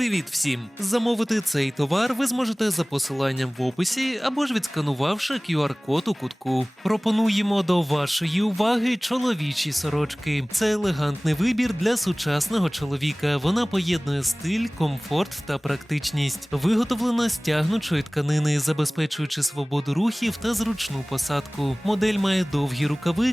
Привіт всім! Замовити цей товар ви зможете за посиланням в описі або ж відсканувавши QR-код у кутку. Пропонуємо до вашої уваги чоловічі сорочки. Це елегантний вибір для сучасного чоловіка. Вона поєднує стиль, комфорт та практичність. Виготовлена з тягнучої тканини, забезпечуючи свободу рухів та зручну посадку. Модель має довгі рукави,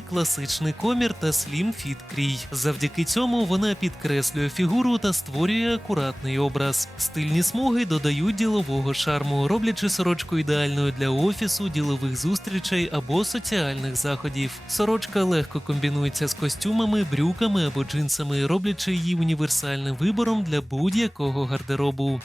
класичний комір та слім фіт крій. Завдяки цьому вона підкреслює фігуру та створює акуратний образ. Стильні смуги додають ділового шарму, роблячи сорочку ідеальною для офісу, ділових зустрічей або соціальних заходів. Сорочка легко комбінується з костюмами, брюками або джинсами, роблячи її універсальним вибором для будь-якого гардеробу.